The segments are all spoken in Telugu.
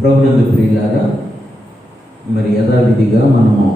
ప్రభునందు ప్రియులారా మరి యథావిధిగా మనము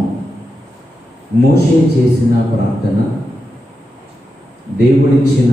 మోషే చేసిన ప్రార్థన దేవుడిచ్చిన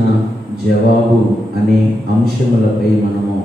జవాబు అనే అంశములపై మనము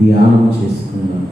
ధ్యానం చేసుకుందాం.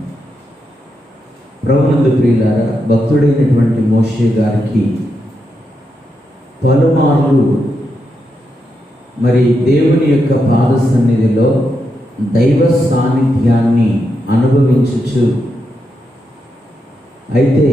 ప్రభునందు ప్రియులారా భక్తుడైనటువంటి మోషే గారికి పలుమార్లు మరి దేవుని యొక్క పాద సన్నిధిలో దైవ సాన్నిధ్యాన్ని అనుభవించచ్చు అయితే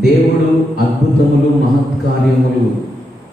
దేవుడు అద్భుతములు మహత్కార్యములు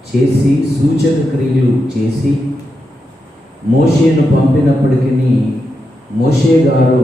చేసి సూచక క్రియలు చేసి మోషేను పంపినప్పటికీ మోషే గారు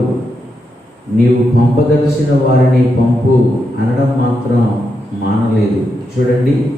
నీవు పంపదలిచిన వారిని పంపు అనడం మాత్రం మానలేదు. చూడండి.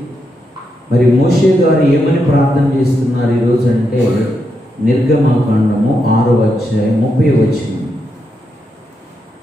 మరి మోషే గారు ఏమని ప్రార్థన చేస్తున్నారు ఈరోజు అంటే నిర్గమకాండము ఆరో అధ్యాయం ముప్పై వచ్చింది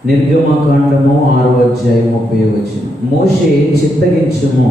నిర్గమకాండము ఆరో అధ్యాయం ముప్పై వచ్చిన మోషే చిత్తగించము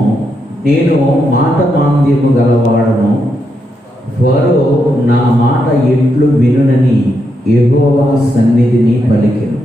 నేను మాట మాంద్యము గలవాడను. వారు నా మాట ఎట్లు వినునని ఎగోవా సన్నిధిని పలికెను.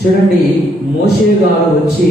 చూడండి మోషే గారు వచ్చి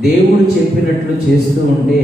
దేవుడు చెప్పినట్లు చేస్తూ ఉంటే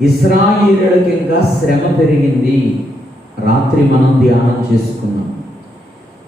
ఇస్రాయిలులకు ఇంకా శ్రమ పెరిగింది. రాత్రి మనం ధ్యానం చేసుకున్నాం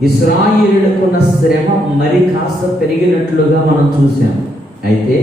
ఇస్రాయిలుకున్న శ్రమ మరి కాస్త పెరిగినట్లుగా మనం చూసాం అయితే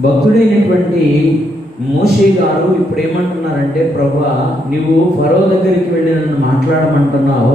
భక్తుడైనటువంటి మోషే గారు ఇప్పుడు ఏమంటున్నారంటే ప్రభా నువ్వు ఫరో దగ్గరికి వెళ్ళి నన్ను మాట్లాడమంటున్నావు.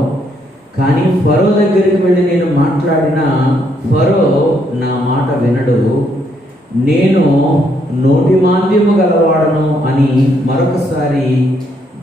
కానీ ఫరో దగ్గరికి వెళ్ళి నేను మాట్లాడిన ఫరో నా మాట వినడు. నేను నోటి మాంద్యము గలవాడను అని మరొకసారి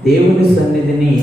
దేవుని సన్నిధిని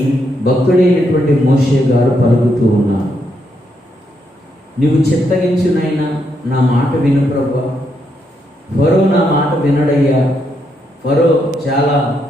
భక్తుడైనటువంటి మోషే గారు పలుకుతూ ఉన్నారు. నువ్వు చిత్తగించునైనా నా మాట విను ప్రభా. ఫరో నా మాట వినడయ్యా. ఫరో చాలా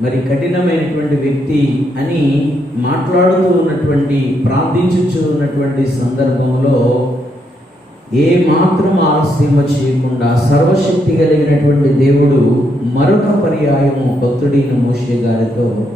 మరి కఠినమైనటువంటి వ్యక్తి అని మాట్లాడుతూ ఉన్నటువంటి ప్రార్థించుచూ ఉన్నటువంటి సందర్భంలో ఏ మాత్రం ఆలస్యమ చేయకుండా సర్వశక్తి కలిగినటువంటి దేవుడు మరొక పర్యాయము భక్తుడైన మోషే గారితో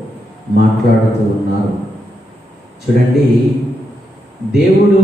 మాట్లాడుతూ ఉన్నారు. చూడండి దేవుడు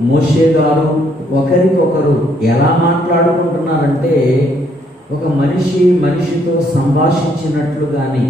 మోషే గారు ఒకరికొకరు ఎలా మాట్లాడుకుంటున్నారంటే ఒక మనిషి మనిషితో సంభాషించినట్లు కానీ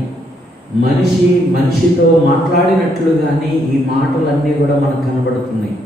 మనిషి మనిషితో మాట్లాడినట్లు కానీ ఈ మాటలన్నీ కూడా మనకు కనబడుతున్నాయి.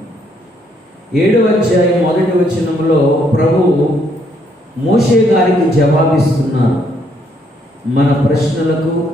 ఏడు అధ్యాయ మొదటి వచనంలో ప్రభు మోషే గారికి జవాబిస్తున్నారు. మన ప్రశ్నలకు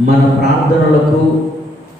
మన ప్రార్థనలకు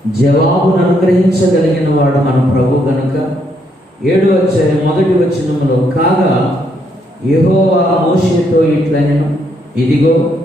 జవాబును అనుగ్రహించగలిగిన వాడు మన ప్రభు కనుక ఏడు వచ్చే మొదటి వచనంలో కాగా యెహోవా మోషేతో ఇట్లనెను ఇదిగో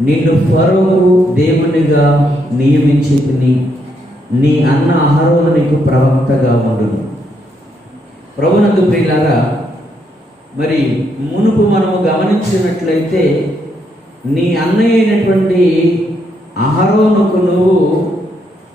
నిన్ను ఫరోకు దేవునిగా నియమించి నీ అన్న అహరోను నీకు ప్రవక్తగా ఉండును. ప్రభునందు ప్రియులారా మరి మునుపు మనము గమనించినట్లయితే నీ అన్నయ్య అయినటువంటి అహరోనుకు నువ్వు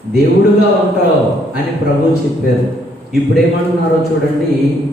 దేవుడుగా ఉంటావు అని ప్రభు చెప్పారు. ఇప్పుడేమంటున్నారో చూడండి.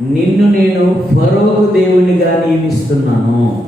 నిన్ను నేను ఫరోకు దేవునిగా నియమిస్తున్నాను.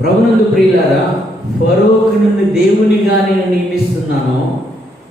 ప్రభునందు ప్రియులారా ఫరోకు నిన్ను దేవునిగా నేను నియమిస్తున్నాను.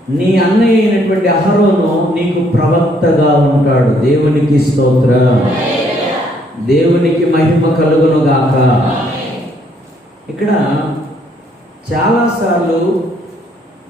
నీ అన్నయ్య అయినటువంటి అహరోను నీకు ప్రవక్తగా ఉంటాడు. దేవునికి స్తోత్ర. దేవునికి మహిమ కలుగును గాక ఇక్కడ చాలాసార్లు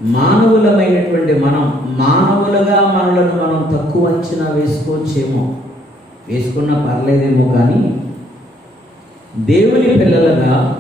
మానవులమైనటువంటి మనం మానవులుగా మనలను మనం తక్కువ అంచనా వేసుకోవచ్చేమో. వేసుకున్నా పర్లేదేమో కానీ దేవుని పిల్లలుగా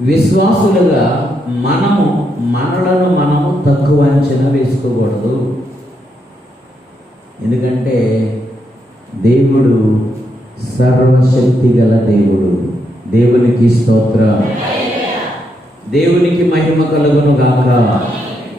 విశ్వాసులుగా మనము మనలను మనము తక్కువ అంచనా వేసుకోకూడదు. ఎందుకంటే దేవుడు సర్వశక్తి గల దేవుడు. దేవునికి స్తోత్ర. దేవునికి మహిమ కలుగును గాక.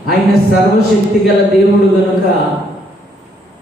ఆయన సర్వశక్తి గల దేవుడు గనుక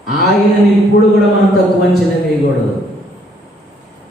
ఆయనని ఇప్పుడు కూడా మనం తక్కువ అంచనా వేయకూడదు.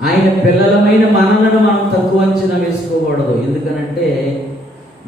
ఆయన పిల్లలమైన మనలను మనం తక్కువ అంచనా వేసుకోకూడదు. ఎందుకనంటే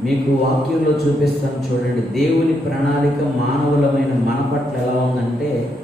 మీకు వాక్యంలో చూపిస్తాను చూడండి. దేవుని ప్రణాళిక మానవులమైన మన పట్ల ఎలా ఉందంటే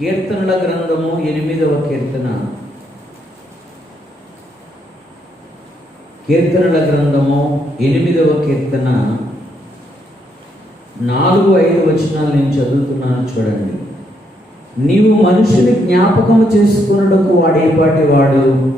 కీర్తనల గ్రంథము ఎనిమిదవ కీర్తన. కీర్తనల గ్రంథము ఎనిమిదవ కీర్తన. నాలుగు ఐదు వచనాలు నేను చదువుతున్నాను చూడండి. నీవు మనుషుని జ్ఞాపకము చేసుకున్నటకు వాడేపాటి వాడు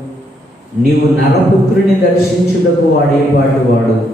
నీవు నరపుత్రుని దర్శించుటకు వాడేపాటి వాడు.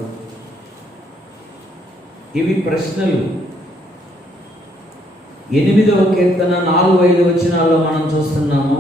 ఇవి ప్రశ్నలు. ఎనిమిదవ కీర్తన నాలుగు ఐదు వచనాల్లో మనం చూస్తున్నాం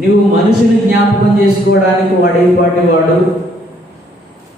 నీవు మనుషుని జ్ఞాపకం చేసుకోవడానికి వాడేపాటి వాడు.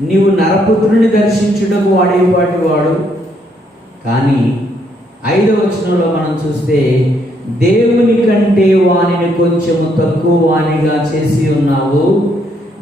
నీవు నరపుత్రుని దర్శించుటకు వాడేపాటి వాడు. కానీ ఐదవ వచనంలో మనం చూస్తే దేవుని కంటే వానిని కొంచెము తక్కువ వానిగా చేసి ఉన్నావు.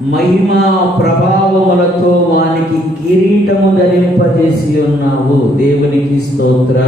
మహిమా ప్రభావములతో వానికి కిరీటము ధరింపజేసి ఉన్నావు. దేవునికి స్తోత్ర.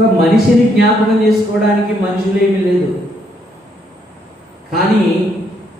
ఒక మనిషిని జ్ఞాపకం చేసుకోవడానికి మనుషులేమీ లేదు. కానీ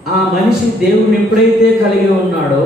ఆ మనిషి దేవుని ఎప్పుడైతే కలిగి ఉన్నాడో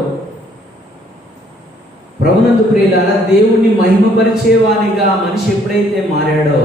ప్రభునందు ప్రియులారా దేవుణ్ణి మహిమపరిచేవానిగా ఆ మనిషి ఎప్పుడైతే మారాడో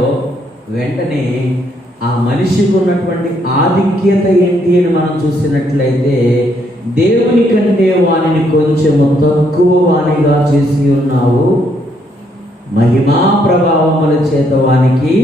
వెంటనే ఆ మనిషికి ఉన్నటువంటి ఆధిక్యత ఏంటి అని మనం చూసినట్లయితే దేవుని కంటే వానిని కొంచెము తక్కువ వానిగా చేసి ఉన్నావు. మహిమా ప్రభావముల చేత వానికి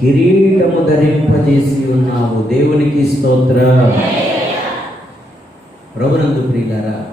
కిరీటము ధరింపజేసి ఉన్నావు. దేవునికి స్తోత్ర. ప్రభునందు ప్రియులారా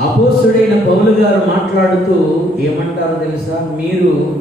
అపోసుడైన పౌలు గారు మాట్లాడుతూ ఏమంటారో తెలుసా? మీరు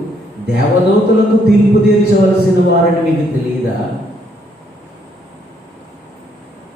దేవదూతలకు తీర్పు తీర్చవలసిన వారని మీకు తెలియదా?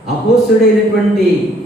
అపోసుడైనటువంటి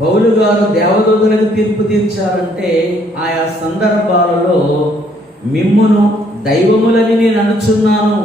పౌలు గారు దేవదూతలకు తీర్పు తీర్చారంటే ఆయా సందర్భాలలో మిమ్మును దైవములని నేను అనుచున్నాను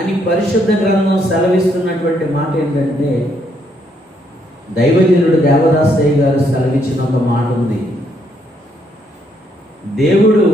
అని పరిశుద్ధ గ్రంథం సెలవిస్తున్నటువంటి మాట ఏంటంటే దైవజనుడు దేవదాసయ్య గారు సెలవిచ్చిన ఒక మాట ఉంది. దేవుడు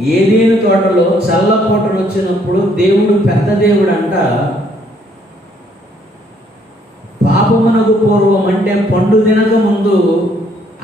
ఏదేను తోటలో చల్లపోటలు వచ్చినప్పుడు దేవుడు పెద్ద దేవుడు అంట పాపమునకు పూర్వం అంటే పండు తినక ముందు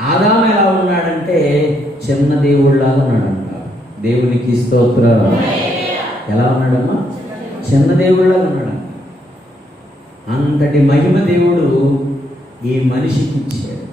ఆదాము ఎలా ఉన్నాడంటే చిన్న దేవుళ్ళలాగా ఉన్నాడంట. దేవునికి స్తోత్ర. ఎలా ఉన్నాడమ్మా? చిన్న దేవుళ్ళగా ఉన్నాడు? అంతటి మహిమ దేవుడు ఈ మనిషికి ఇచ్చాడు.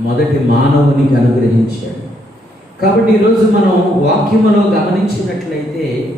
మొదటి మానవునికి అనుగ్రహించాడు. కాబట్టి ఈరోజు మనం వాక్యములో గమనించినట్లయితే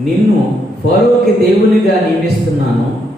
నిన్ను ఫరోకి దేవునిగా నియమిస్తున్నాను.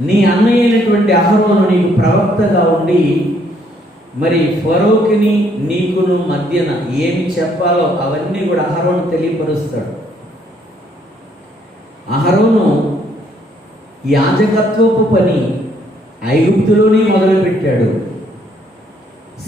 నీ అన్నయ్య అయినటువంటి అహరోను నీకు ప్రవక్తగా ఉండి మరి ఫరోకిని నీకును మధ్యన ఏమి చెప్పాలో అవన్నీ కూడా అహరోను తెలియపరుస్తాడు. అహరోను యాజకత్వపు పని ఐగుప్తులోనే మొదలుపెట్టాడు.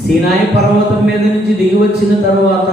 సినాయి పర్వతం మీద నుంచి దిగి వచ్చిన తర్వాత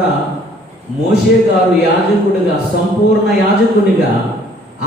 మోషే గారు యాజకుడిగా సంపూర్ణ యాజకునిగా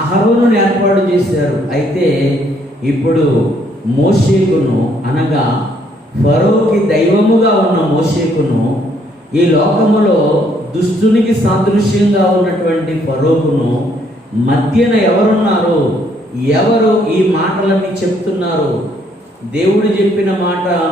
అహరోను ఏర్పాటు చేశారు. అయితే ఇప్పుడు మోషేకును అనగా ఫరోకి దైవముగా ఉన్న మోషేకును ఈ లోకములో దుష్టునికి సాదృశ్యంగా ఉన్నటువంటి ఫరోకును మధ్యన ఎవరున్నారు ఎవరు ఈ మాటలన్నీ చెప్తున్నారు దేవుడు చెప్పిన మాట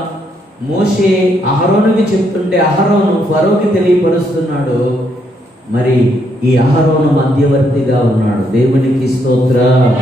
మోషే అహరోనుకి చెప్తుంటే అహరోను ఫరోకి తెలియపరుస్తున్నాడు. మరి ఈ అహరోను మధ్యవర్తిగా ఉన్నాడు. దేవునికి స్తోత్ర.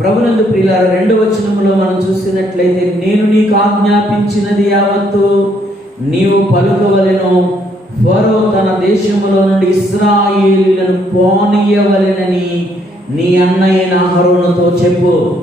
ప్రభునందు ప్రియులార రెండు వచనములో మనం చూసినట్లయితే నేను నీకు ఆజ్ఞాపించినది యావత్తు నీవు పలుకవలను. ఫరో తన దేశములో నుండి ఇస్రాయేలీలను పోనీయవలెనని నీ అన్నయ్యన అహరోనుతో చెప్పు.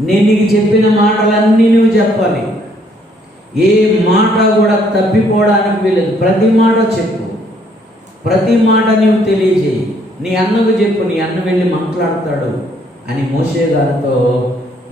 నేను నీకు చెప్పిన మాటలన్నీ నువ్వు చెప్పాలి. ఏ మాట కూడా తప్పిపోవడానికి వీలేదు. ప్రతి మాట చెప్పు. ప్రతి మాట నీవు తెలియజేయి. నీ అన్నకు చెప్పు నీ అన్న వెళ్ళి మాట్లాడతాడు అని మోసే గారితో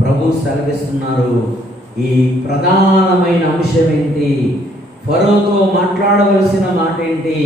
ప్రభు సెలవిస్తున్నారు. ఈ ప్రధానమైన అంశం ఏంటి? ఫరోతో మాట్లాడవలసిన మాట ఏంటి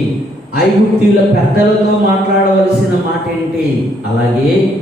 ఐగుప్తుల పెద్దలతో మాట్లాడవలసిన మాట ఏంటి అలాగే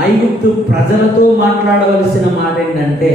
ఐగుప్తు ప్రజలతో మాట్లాడవలసిన మాట ఏంటంటే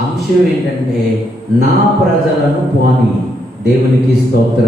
అంశం ఏంటంటే నా ప్రజలను పోని దేవునికి స్తోత్ర.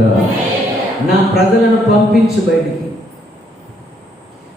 నా ప్రజలను పంపించు బయటికి.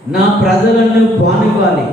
నా ప్రజలను పోనివ్వాలి.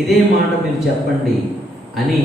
ఇదే మాట మీరు చెప్పండి అని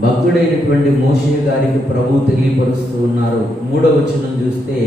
భక్తుడైనటువంటి మోషే గారికి ప్రభు తెలియపరుస్తూ ఉన్నారు. మూడవ వచనం చూస్తే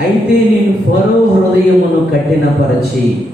అయితే నేను ఫరో హృదయమును కఠినపరచి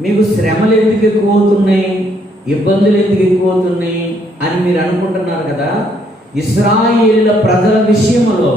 మీకు శ్రమలు ఎందుకు ఎక్కువ అవుతున్నాయి ఇబ్బందులు ఎందుకు ఎక్కువ అవుతున్నాయి అని మీరు అనుకుంటున్నారు కదా? ఇస్రాయేలీల ప్రజల విషయంలో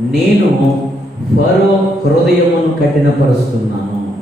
నేను ఫరో హృదయమును కఠినపరుస్తున్నాను.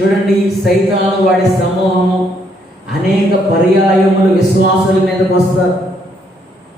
చూడండి సైతాను వాడి సమూహము అనేక పర్యాయములు విశ్వాసాల మీదకి వస్తారు.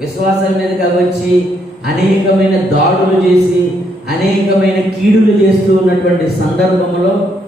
విశ్వాసాల మీదకి వచ్చి అనేకమైన దాడులు చేసి అనేకమైన కీడులు చేస్తూ ఉన్నటువంటి సందర్భంలో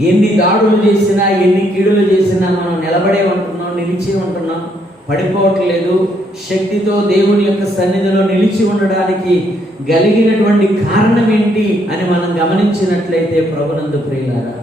ఎన్ని దాడులు చేసినా ఎన్ని కీడులు చేసినా మనం నిలబడే ఉంటున్నాం నిలిచి ఉంటున్నాం. పడిపోవట్లేదు. శక్తితో దేవుని యొక్క సన్నిధిలో నిలిచి ఉండడానికి కలిగినటువంటి కారణం ఏంటి అని మనం గమనించినట్లయితే ప్రభునందు ప్రియులారా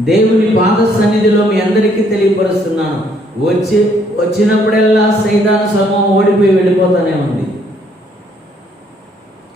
దేవుని పాద సన్నిధిలో మీ అందరికీ తెలియపరుస్తున్నాను. వచ్చి వచ్చినప్పుడల్లా సైతాన సమూహం ఓడిపోయి వెళ్ళిపోతానే ఉంది.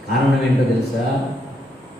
కారణం ఏంటో తెలుసా?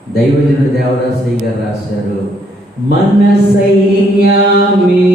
దైవజనుడు దేవదాసయ్య గారు రాశారు మన సైన్యమే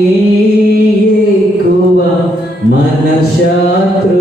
ఎక్కువ మన శత్రు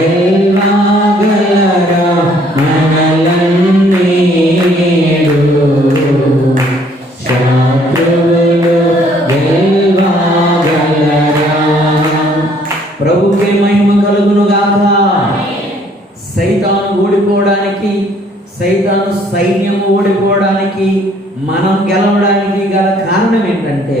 సైతాను సైన్యం ఓడిపోవడానికి మనం గెలవడానికి గల కారణం ఏంటంటే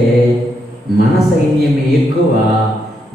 మన సైన్యమే ఎక్కువ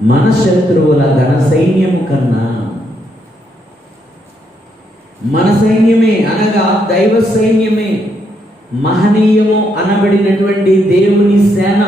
మన శత్రువుల ఘన సైన్యము కన్నా. మన సైన్యమే అనగా దైవ సైన్యమే మహనీయము అనబడినటువంటి దేవుని సేన.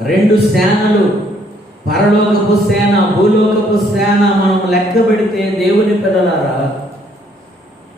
రెండు సేనలు పరలోకపు సేన భూలోకపు సేన మనం లెక్క పెడితే దేవుని పిల్లలారా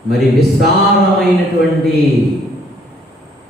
మరి విస్తారమైనటువంటి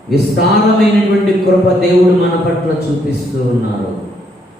విస్తారమైనటువంటి కృప దేవుడు మన పట్ల చూపిస్తూ ఉన్నారు.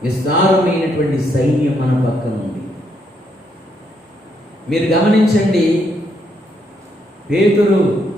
విస్తారమైనటువంటి సైన్యం మన పక్కన ఉంది. మీరు గమనించండి పేతురు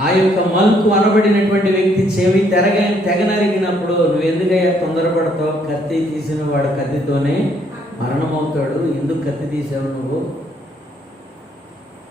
ఆ యొక్క మలుపు అనబడినటువంటి వ్యక్తి చెవి తెరగ తెగనరిగినప్పుడు నువ్వు ఎందుకయ్యా తొందరపడతావు? కత్తి తీసిన వాడు కత్తితోనే మరణమవుతాడు. ఎందుకు కత్తి తీసావు నువ్వు?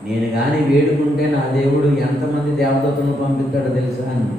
నేను కానీ వేడుకుంటే నా దేవుడు ఎంతమంది దేవదూతలను పంపిస్తాడో తెలుసా అని.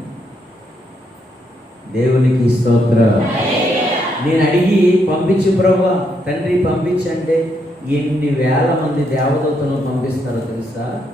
దేవునికి స్తోత్ర. నేను అడిగి పంపించు ప్రభా తండ్రి పంపించంటే ఎన్ని వేల మంది దేవదూతలను పంపిస్తారో తెలుసా?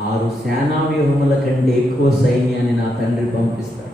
ఆరు సేనా వ్యూహముల కంటే ఎక్కువ సైన్యాన్ని నా తండ్రి పంపిస్తాడు.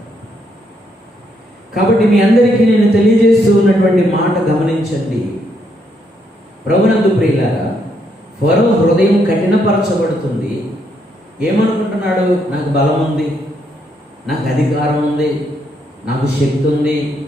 కాబట్టి మీ అందరికీ నేను తెలియజేస్తూ ఉన్నటువంటి మాట గమనించండి. ప్రభునందు ప్రియులారా ఫరో హృదయం కఠినపరచబడుతుంది. ఏమనుకుంటున్నాడు? నాకు బలం ఉంది. నాకు అధికారం ఉంది. నాకు శక్తి ఉంది.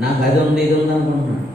నాకు అది ఉంది ఇది ఉంది అనుకుంటున్నాడు.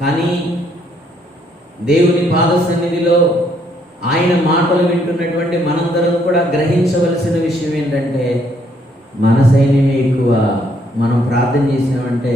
కానీ దేవుని పాద సన్నిధిలో ఆయన మాటలు వింటున్నటువంటి మనందరం కూడా గ్రహించవలసిన విషయం ఏంటంటే మన సైన్యమే ఎక్కువ. మనం ప్రార్థన చేసినామంటే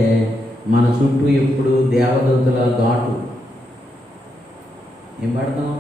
మన చుట్టూ ఎప్పుడు దేవదూతల ఘాటు. ఏం పడతాం?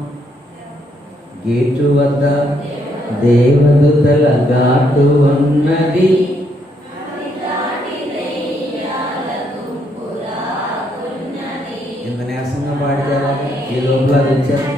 గేటు వద్ద దేవదూతల ఘాటు ఉన్నది. ఎంత నీరసంగా పాడిచారా? ఈ లోపల అది వచ్చారు.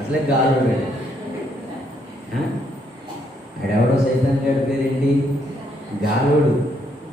అసలే గాలు ఆడెవడో సైతాన్ గారి పేరేంటి? గాలోడు.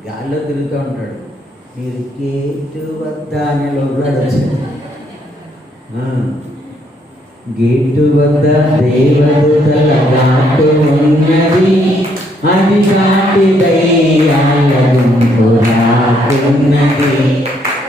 గాల్లో తిరుగుతూ ఉంటాడు. మీరు గేటు వద్ద అనే లోపల అది వచ్చింది గేటు వద్ద దేవదూతల ఘాటు ఉన్నది. అది దాటి దయ్యాల గుంపు రాకున్నది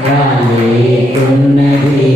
రాలేకున్నది.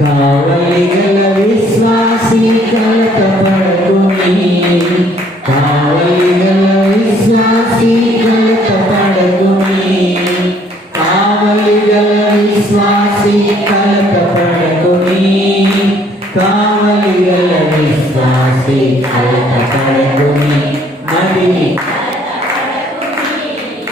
కావలి గల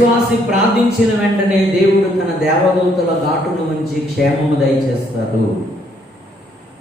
విశ్వాసి ప్రార్థించిన వెంటనే దేవుడు తన దేవదూతల దాటును ఉంచి క్షేమము దయచేస్తారు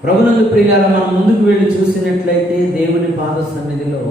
ప్రభునందు ప్రియాల మనం ముందుకు వెళ్ళి చూసినట్లయితే దేవుని పాద సన్నిధిలో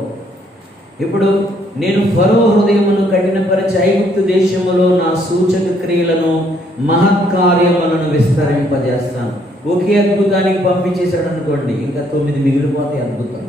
ఇప్పుడు నేను ఫరో హృదయమును కఠినపరిచి ఐగుప్తు దేశములో నా సూచక క్రియలను మహత్కార్యములను విస్తరింపజేస్తాను. ఒకే అద్భుతానికి పంపించేశాడు అనుకోండి ఇంకా తొమ్మిది మిగిలిపోతాయి అద్భుతం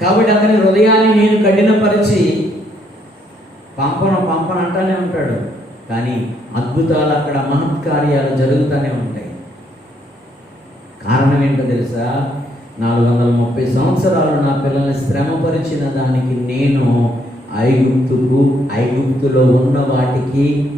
కాబట్టి అతని హృదయాన్ని నేను కఠినపరిచి పంపను పంపను అంటానే ఉంటాడు. కానీ అద్భుతాలు అక్కడ మహత్కార్యాలు జరుగుతూనే ఉంటాయి. కారణం ఏంటో తెలుసా? నాలుగు వందల ముప్పై సంవత్సరాలు నా పిల్లల్ని శ్రమపరిచిన దానికి నేను ఐగుప్తుకు ఐగుప్తులో ఉన్న వాటికి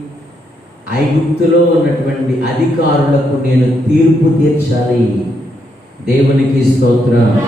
ఐగుప్తులో ఉన్నటువంటి అధికారులకు నేను తీర్పు తీర్చాలి. దేవునికి స్తోత్రం.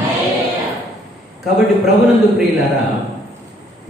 కాబట్టి ప్రభునందు ప్రియులారా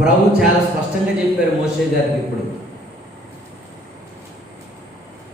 ప్రభు చాలా స్పష్టంగా చెప్పారు మోసే గారికి ఇప్పుడు.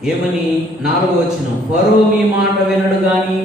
ఏమని? నాలుగో వచ్చిన ఫరో మీ మాట వినడు కానీ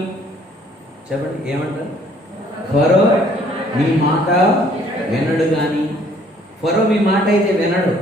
చెప్పండి ఏమంటారు? ఫరో మీ మాట వినడు కానీ ఫరో మీ మాట అయితే వినడు.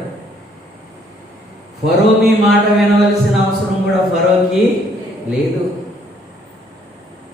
ఫరో మీ మాట వినవలసిన అవసరం కూడా ఫరోకి లేదు.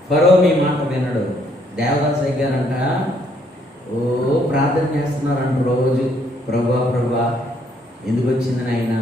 ఫరో మీ మాట వినడు. దేవదాస్ అయ్యారంట ఓ ప్రార్థన చేస్తున్నారంట రోజు. ప్రభా ప్రభా ఎందుకు వచ్చింది నాయన?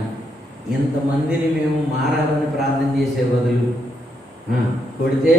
ఇంతమందిని మేము మారాలని ప్రార్థన చేసే బదులు కొడితే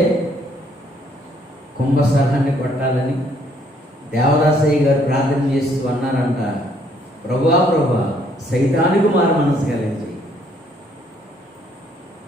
కుంభస్థలాన్ని కొట్టాలని దేవదాసయ్య గారు ప్రార్థన చేస్తూ అన్నారంట. ప్రభా ప్రభా సైతానికి మారు మనసు కలిగించి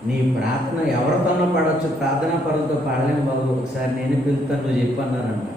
నీ ప్రార్థన ఎవరితోనో పడవచ్చు ప్రార్థనా పరులతో పాడలేం బాబు ఒకసారి నేను పిలుతాను నువ్వు చెప్పన్నారంట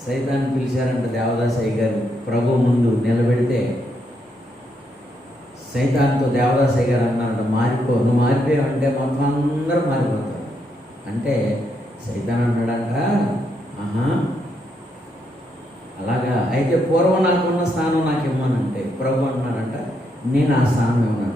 సైతాన్ని పిలిచారంట దేవదాసయ్య గారు ప్రభు ముందు నిలబెడితే సైతాన్తో దేవదాసయ్య గారు అన్నారంట మారిపో నువ్వు మారిపోయావంటే మొత్తం అందరూ మారిపోతారు. అంటే సైతాన్ అన్నాడంట ఆహా అలాగా అయితే పూర్వం నాకున్న స్థానం నాకు ఇవ్వనంటే ప్రభు అన్నాడంట నేను ఆ స్థానం ఇవ్వను.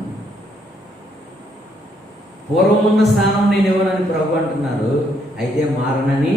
పూర్వం ఉన్న స్థానం నేను ఇవ్వనని ప్రభు అంటున్నారు అయితే మారనని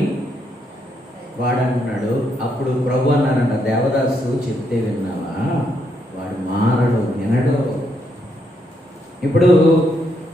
వాడు అంటున్నాడు అప్పుడు ప్రభు అన్నారంట దేవదాసు చెప్తే విన్నావా? వాడు మారడు వినడు. ఇప్పుడు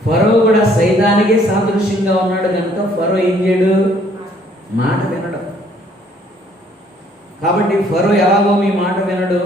ఫరో కూడా సైతానికే సాదృశ్యంగా ఉన్నాడు కనుక ఫరో ఏం చేయడు? మాట వినడు. కాబట్టి ఫరో ఎలాగో మీ మాట వినడు.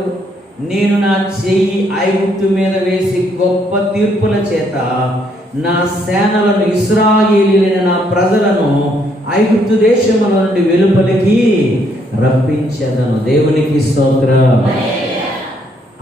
నేను నా చెయ్యి ఐగుప్తు మీద వేసి గొప్ప తీర్పుల చేత నా సేనలను ఇస్రాయేలీలైన నా ప్రజలను ఐగుప్తు దేశముల నుండి వెలుపలికి రప్పించదను. దేవునికి స్తోత్రం.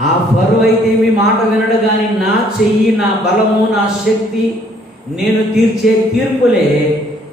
ఆ ఫరు అయితే మీ మాట వినడు కానీ నా చెయ్యి నా బలము నా శక్తి నేను తీర్చే తీర్పులే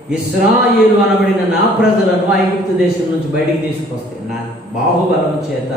ఇస్రాయేలు అనబడిన నా ప్రజలను ఐగుప్తు దేశం నుంచి బయటికి తీసుకొస్తే నా బాహుబలం చేత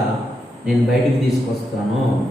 నేను బయటికి తీసుకొస్తాను.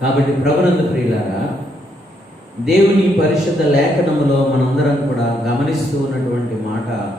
కాబట్టి ప్రభునందు ప్రియులారా దేవుని పరిశుద్ధ లేఖనములో మనందరం కూడా గమనిస్తూ ఉన్నటువంటి మాట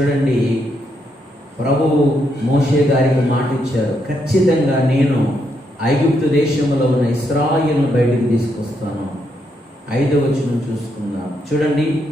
చూడండి. ప్రభువు మోషే గారికి మాట ఇచ్చారు ఖచ్చితంగా నేను ఐగుప్తు దేశంలో ఉన్న ఇస్రాయిల్ను బయటికి తీసుకొస్తాను. ఐదవ వచనం చూసుకుందాం. చూడండి.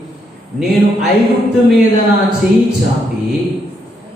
నేను ఐగుప్తు మీద నా చేయి చాపి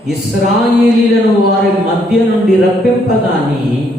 ఇస్రాయేలీలను వారి మధ్య నుండి రప్పింపగాని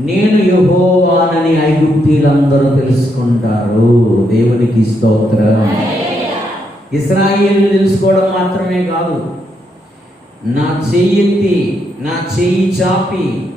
నేను యహోవానని ఐగుప్తీలందరూ తెలుసుకుంటారు. దేవునికి స్తోత్రం. ఇస్రాయేలు తెలుసుకోవడం మాత్రమే కాదు. నా చెయ్యెత్తి నా చెయ్యి చాపి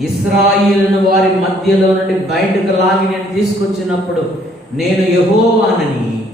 ఇస్రాయిల్ను వారి మధ్యలో నుండి బయటకు లాగి నేను తీసుకొచ్చినప్పుడు నేను యహోవానని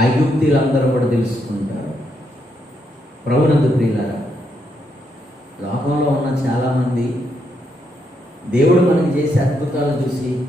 ఐగుప్తీలందరూ కూడా తెలుసుకుంటారు. ప్రభునందు ప్రియులారా లోకంలో ఉన్న చాలామంది దేవుడు మనకి చేసే అద్భుతాలు చూసి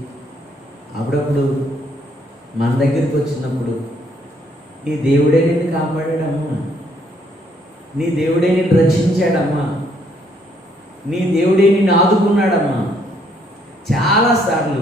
అప్పుడప్పుడు మన దగ్గరికి వచ్చినప్పుడు నీ దేవుడే నిన్ను కాపాడాడమ్మా. నీ దేవుడే నిన్ను రక్షించాడమ్మా. నీ దేవుడే నిన్ను ఆదుకున్నాడమ్మా. చాలాసార్లు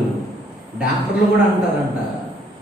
డాక్టర్లు కూడా అంటారంట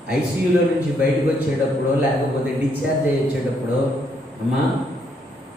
ఐసీయూలో నుంచి బయటకు వచ్చేటప్పుడు లేకపోతే డిశ్చార్జ్ అయ్యి వచ్చేటప్పుడు అమ్మా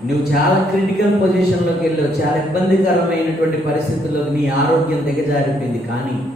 నువ్వు చాలా క్రిటికల్ పొజిషన్లోకి వెళ్ళావు చాలా ఇబ్బందికరమైనటువంటి పరిస్థితుల్లో నీ ఆరోగ్యం దిగజారిపోయింది. కానీ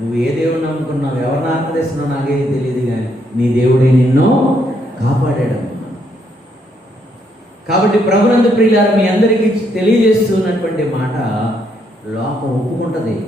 నువ్వు ఏ దేవుడు నమ్ముకున్నావు? ఎవరిని ఆరాధిస్తున్నావు? నాకే తెలియదు కానీ నీ దేవుడే నిన్ను కాపాడాడు. కాబట్టి ప్రభునందు ప్రియులారు మీ అందరికీ తెలియజేస్తున్నటువంటి మాట లోకం ఒప్పుకుంటది.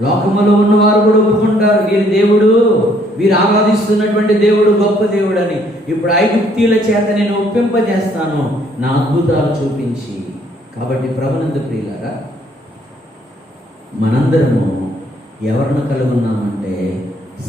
లోకములో ఉన్నవారు కూడా ఒప్పుకుంటారు. వీరి దేవుడు వీరు ఆరాధిస్తున్నటువంటి దేవుడు గొప్ప దేవుడు అని ఇప్పుడు ఐగుప్తీల చేత నేను ఒప్పింపజేస్తాను. నా అద్భుతాలు చూపించి. కాబట్టి ప్రభునందు ప్రియులారా మనందరము ఎవరిని కలుగున్నామంటే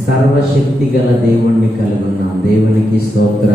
సర్వశక్తి గల దేవుణ్ణి కలుగున్నాం. దేవునికి స్తోత్ర.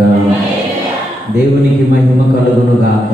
దేవునికి మహిమ కలుగును గాక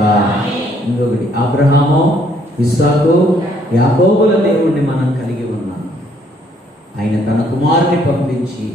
ఇంకొకటి అబ్రహాము ఇస్సాకు యాకోబుల దేవుణ్ణి మనం కలిగి ఉన్నాం. ఆయన తన కుమారుని పంపించి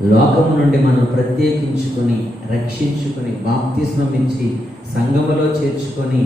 లోకము నుండి మనం ప్రత్యేకించుకొని రక్షించుకొని బాప్తిస్మం ఇచ్చి సంఘములో చేర్చుకొని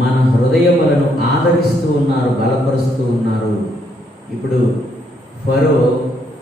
మన హృదయములను ఆదరిస్తూ ఉన్నారు బలపరుస్తూ ఉన్నారు. ఇప్పుడు ఫరో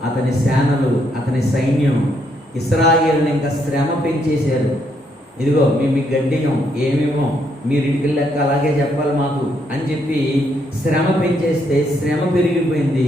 అతని సేనలు అతని సైన్యం ఇస్రాయేల్ని ఇంకా శ్రమ పెంచేశారు. ఇదిగో మేము మీకు గడ్డియం ఏమేమో మీరు ఇంటికి లెక్క అలాగే చెప్పాలి మాకు అని చెప్పి శ్రమ పెంచేస్తే శ్రమ పెరిగిపోయింది.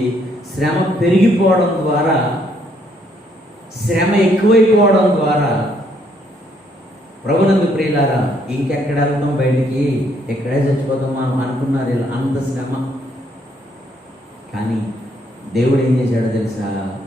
శ్రమ పెరిగిపోవడం ద్వారా శ్రమ ఎక్కువైపోవడం ద్వారా ప్రభునందు ప్రియులారా ఇంకెక్కడ వెళ్తాం బయటికి? ఎక్కడే చచ్చిపోతాం మనం అనుకున్నారు ఇలా అంత శ్రమ. కానీ దేవుడు ఏం చేశాడో తెలుసా?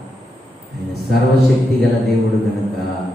ఆయన సర్వశక్తి గల దేవుడు కనుక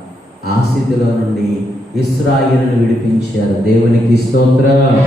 ఆ స్థితిలో నుండి ఇస్రాయిల్ను విడిపించారు. దేవునికి స్తోత్రం.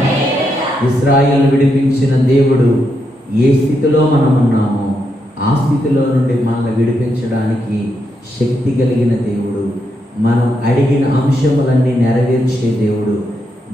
ఇస్రాయిల్ను విడిపించిన దేవుడు ఏ స్థితిలో మనం ఉన్నామో ఆ స్థితిలో నుండి మనల్ని విడిపించడానికి శక్తి కలిగిన దేవుడు. మనం అడిగిన అంశములన్నీ నెరవేర్చే దేవుడు.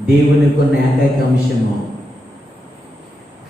దేవుని కొన్ని ఏకైక అంశము.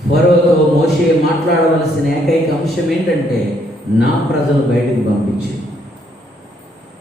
ఫరోతో మోషే మాట్లాడవలసిన ఏకైక అంశం ఏంటంటే నా ప్రజలు బయటికి పంపించు.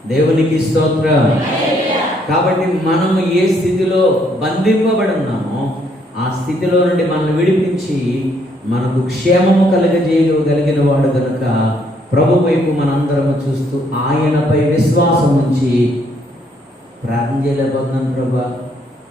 దేవునికి స్తోత్రం. కాబట్టి మనం ఏ స్థితిలో బంధింపబడి ఉన్నామో ఆ స్థితిలో నుండి మనల్ని విడిపించి మనకు క్షేమము కలుగజేయగలిగిన వాడు కనుక ప్రభు వైపు మనందరము చూస్తూ ఆయనపై విశ్వాసం ఉంచి ప్రార్థన చేయలేకపోతున్నాను ప్రభా.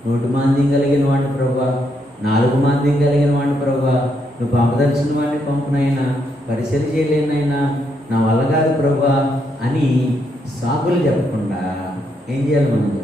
నోటి మాంద్యం కలిగిన వాడిని ప్రభా. నాలుగు మాంద్యం కలిగిన వాడిని ప్రభా. నువ్వు పంపదలిచిన వాడిని పంపునైనా పరిశీలి చేయలేనైనా నా వల్ల కాదు ప్రభా అని సాకులు చెప్పకుండా ఏం చేయాలి మనం?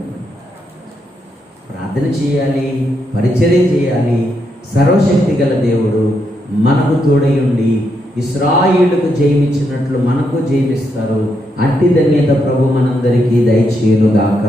ప్రార్థన చేయాలి పరిచర్య చేయాలి. సర్వశక్తి గల దేవుడు మనకు తోడై ఉండి ఇస్రాయిలకు జయమిచ్చినట్లు మనకు జయమిస్తారు. అట్టి ధన్యత ప్రభు మనందరికీ దయచేయునుగాక.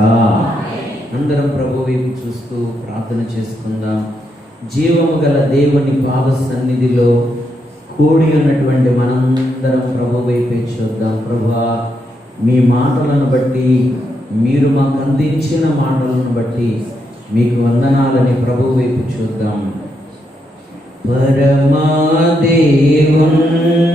అందరం ప్రభు వైపు చూస్తూ ప్రార్థన చేసుకుందాం. జీవము గల దేవుని భావ సన్నిధిలో కూడి ఉన్నటువంటి మనందరం ప్రభు వైపే చూద్దాం. ప్రభా మీ మాటలను బట్టి మీరు మాకు అందించిన మాటలను బట్టి మీకు వందనాలని ప్రభు వైపు చూద్దాం. പരമാദേവുണ്ടേന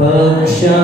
പക്ഷാമയുണ്ട്